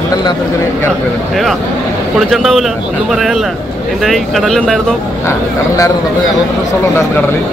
കൊണ്ടലിനകത്തൊരു ചെറിയ ക്യാരക്ടർ പൊളിച്ചുണ്ടാവൂല ഒന്നും പറയാനല്ല. എന്റെ ഈ കടലുണ്ടായിരുന്നോ ആ കടലിലായിരുന്നു. നമുക്ക് അറുപത്തെട്ട് ദിവസത്തോളം ഉണ്ടായിരുന്നു കടലിൽ.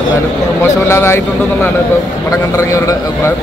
എന്നാലും മോശമില്ലാതെ ആയിട്ടുണ്ടെന്നുള്ളതാണ്. ഇപ്പൊ പടം കണ്ടിറങ്ങിയവരുടെ അഭിപ്രായം.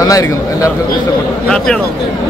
നന്നായിരിക്കുന്നു. എല്ലാവർക്കും ഇഷ്ടപ്പെട്ടു.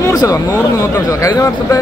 നൂറ് ശതമാനം നൂറിന് നൂറ്റമ്പത് ശതമാനം. കഴിഞ്ഞ വർഷത്തെ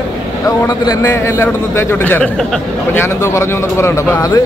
ഓണത്തിൽ എന്നെ എല്ലാവരോടും ഒന്ന് തേച്ച് ഒട്ടിച്ചായിരുന്നു. അപ്പോൾ ഞാനെന്തോ പറഞ്ഞു എന്നൊക്കെ പറയുന്നുണ്ട്. അപ്പോൾ അത്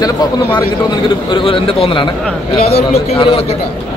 ചിലപ്പോൾ ഒന്ന് മാറി കിട്ടുമെന്ന് എനിക്കൊരു ഒരു എന്റെ തോന്നലാണ്.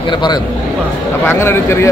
ഇങ്ങനെ പറയുന്നു. അപ്പോൾ അങ്ങനെ ഒരു ചെറിയ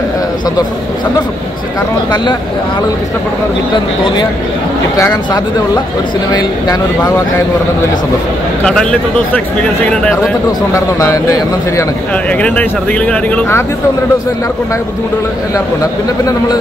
സന്തോഷം. സന്തോഷം. കാരണം അത് നല്ല ആളുകൾക്ക് ഇഷ്ടപ്പെടുന്ന ഒരു ഹിറ്റെന്ന് തോന്നിയ ഹിറ്റാകാൻ സാധ്യതയുള്ള ഒരു സിനിമയിൽ ഞാനൊരു ഭാഗമാക്കായെന്ന് പറയുന്നത് വലിയ സന്തോഷം. കടലിൽ ഇത്ര ദിവസത്തെ എക്സ്പീരിയൻസ് അറുപത്തെട്ട് ദിവസം ഉണ്ടായിരുന്നുണ്ടാകും എന്റെ എണ്ണം ശരിയാണെങ്കിൽ എങ്ങനെയുണ്ടായി? ഛർദികളും കാര്യങ്ങളും? ആദ്യത്തെ ഒന്ന് രണ്ട് ദിവസം എല്ലാവർക്കും ഉണ്ടായ ബുദ്ധിമുട്ടുകൾ എല്ലാവർക്കും ഉണ്ടാകും പിന്നെ പിന്നെ നമ്മൾ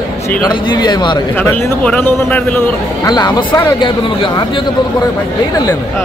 കടൽ ജീവിയായി മാറി. കടലിൽ നിന്ന് പോരാൻ തോന്നുന്നുണ്ടായിരുന്നില്ല അല്ല അവസാനമൊക്കെ ആയപ്പോൾ നമുക്ക് ആദ്യമൊക്കെ തോന്നി കുറേ വെയിലല്ലേ ആ.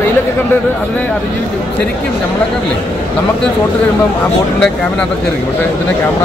വെയിലൊക്കെ കണ്ടിട്ട് അതിനെ അതിജീവിച്ചു ശരിക്കും നമ്മളൊക്കെ അല്ലേ നമുക്ക് ഷോട്ട് കഴിയുമ്പം ആ ബോട്ടിന്റെ ക്യാമിനകത്തൊക്കെ ഇരിക്കും പക്ഷേ ഇതിന്റെ ക്യാമറ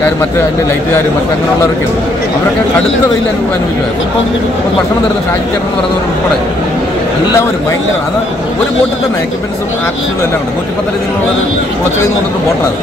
കാര്യം മറ്റ് അതിന്റെ ലൈറ്റുകാരും മറ്റ് അങ്ങനെയുള്ളവരൊക്കെ ഉണ്ട്. അവരൊക്കെ കടുത്ത വെയിൽ അനുഭവം അനുഭവിക്കുമായിരുന്നു ഇപ്പം ഭക്ഷണം തരുന്ന എന്ന് പറയുന്നവർ ഉൾപ്പെടെ എല്ലാവരും ഭയങ്കര അത് ഒരു ബോട്ടിൽ തന്നെ എക്യുപ്മെൻസും ആക്സിഡും എല്ലാം ഉണ്ട് നൂറ്റിപ്പത്തര കുറച്ചതിൽ നിന്ന് കൊണ്ടിട്ട് ബോട്ടാണ്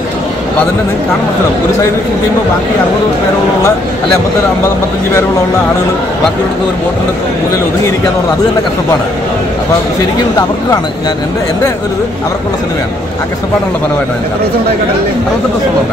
അപ്പോൾ അതിന്റെ നിങ്ങൾക്ക് കാണാൻ മനസ്സിലാവും. ഒരു സൈഡിൽ ഷൂട്ട് ചെയ്യുമ്പോൾ ബാക്കി അറുപത് പേരോളമുള്ള അല്ലെ അമ്പത്തി അമ്പത് അമ്പത്തഞ്ച് പേരോളമുള്ള ആളുകൾ ബാക്കിയുള്ള ഒരു ബോട്ടിന്റെ ഉള്ളിൽ ഒതുങ്ങിയിരിക്കുക എന്ന് പറഞ്ഞാൽ അത് തന്നെ കഷ്ടപ്പാടാണ് അപ്പം ശരിക്കും അവർക്കാണ്. ഞാൻ എന്റെ എന്റെ ഒരു ഇത് അവർക്കുള്ള സിനിമയാണ് ആ കഷ്ടപ്പാടുള്ള ഫലമായിട്ടാണ്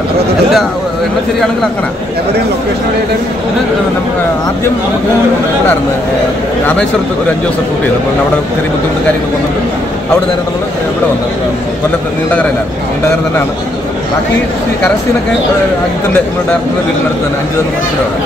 ദിവസമുണ്ട് എന്റെ എണ്ണം ശരിയാണെങ്കിൽ അങ്ങനെ. ആദ്യം നമുക്ക് എവിടെയായിരുന്നു രാമേശ്വരത്ത് ഒരു അഞ്ച് ദിവസം ഷൂട്ട് ചെയ്തു. അപ്പോൾ അവിടെ ചെറിയ ബുദ്ധിമുട്ട് കാര്യങ്ങൾ വന്നിട്ട് അവിടെ നേരെ നമ്മൾ ഇവിടെ വന്നു. കൊല്ലത്ത് നീണ്ടകരയിലാണ് നീണ്ടകര തന്നെയാണ്. ബാക്കി കരസീനൊക്കെ അജിത്തിന്റെ നമ്മുടെ ഡയറക്ടറുടെ വീടിനടുത്ത് തന്നെ അഞ്ചു തന്നെ മനസ്സിലാണ്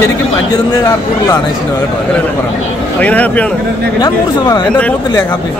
ശരിക്കും അഞ്ച് തെങ്ങുകാർക്കുള്ളതാണ് ഈ സിനിമ കേട്ടോ അങ്ങനെ പറയുന്നത് ഹാപ്പിയാണ്. ഞാൻ നൂറ് ശതമാനം എന്റെ മുഖത്തില്ലേ ഹാപ്പി.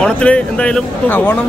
ഓണത്തിന് എന്തായാലും ഓണം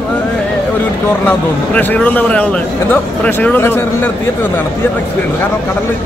ഒരു ഓർണാന്ന് തോന്നുന്നു. പ്രേക്ഷകരോട് എന്താ പറയാനുള്ളത്? എന്തോ? പ്രേക്ഷകരോട് എന്താ പ്രേക്ഷകരിലെ തിയേറ്റർ വന്നതാണ് തിയേറ്റർ എക്സ്പീരിയൻസ് കാരണം കടലിൽ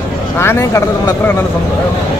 ആനയും കടലിൽ നമ്മൾ എത്ര കണ്ടാലും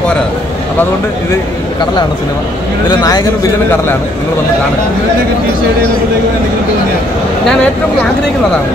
പോരാ. അപ്പോൾ അതുകൊണ്ട് ഇത് കടലാണ് സിനിമ. ഇതിലെ നായകനും വില്ലനും കടലാണ്. നിങ്ങൾ വന്ന് കാണുക. ഞാൻ ഏറ്റവും കൂടുതൽ ആഗ്രഹിക്കുന്നതാണ്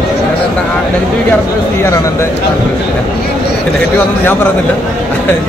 നെഗറ്റീവ് ക്യാരക്ടേഴ്സ് ചെയ്യാനാണ് എന്റെ നെഗറ്റീവ് ആണെന്ന് ഞാൻ പറയുന്നില്ല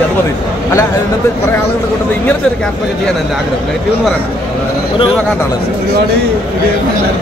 അത് മതി അല്ല ഇന്നത്തെ കുറേ ആളുകളുടെ കൂട്ടത്തിൽ ഇങ്ങനത്തെ ഒരു ക്യാരക്ടറൊക്കെ ചെയ്യാൻ എന്റെ ആഗ്രഹം നെഗറ്റീവ് എന്ന് പറയണം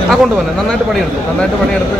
ആ കൊണ്ടുപോകുന്നത് നന്നായിട്ട് പണിയെടുത്തു നന്നായിട്ട് പണിയെടുത്ത്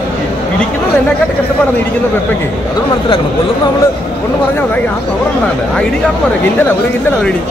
ഇടിക്കുന്നത് എന്നെക്കാട്ട് കഷ്ടപ്പാടാണ് ഇടിക്കുന്ന പെപ്പയ്ക്ക് അതൊന്നും മനസ്സിലാക്കണം കൊല്ലുന്ന നമ്മൾ കൊണ്ട് പറഞ്ഞാൽ ആ പവർ ഉണ്ടാകണ്ടേ ആ ഇടി കാണുമ്പോൾ ഇല്ലല്ല ഒരു ഇല്ലല്ല ഒരു ഇടി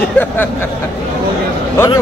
ഓക്കെ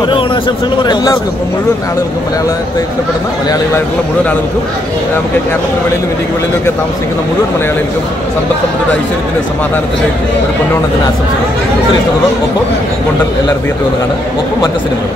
എല്ലാവർക്കും മുഴുവൻ ആളുകൾക്കും മലയാളത്തെ ഇഷ്ടപ്പെടുന്ന മലയാളികളായിട്ടുള്ള മുഴുവൻ ആളുകൾക്കും നമുക്ക് കേരളത്തിന് വെളിയിലും ഇന്ത്യയ്ക്ക് വെളിയിലും ഒക്കെ താമസിക്കുന്ന മുഴുവൻ മലയാളികൾക്കും സമൃദ്ധിയുടെ ഐശ്വര്യത്തിന്റെ സമാധാനത്തിന്റെ ഒരു പൊന്നോണത്തിന് ആശംസകൾ. ഒത്തിരി ഇഷ്ടപ്പെടുന്നത് ഒപ്പം കൊണ്ടൽ എല്ലാവരും തിയേറ്ററിൽ വന്ന് കാണുക. ഒപ്പം മറ്റ് സിനിമകൾ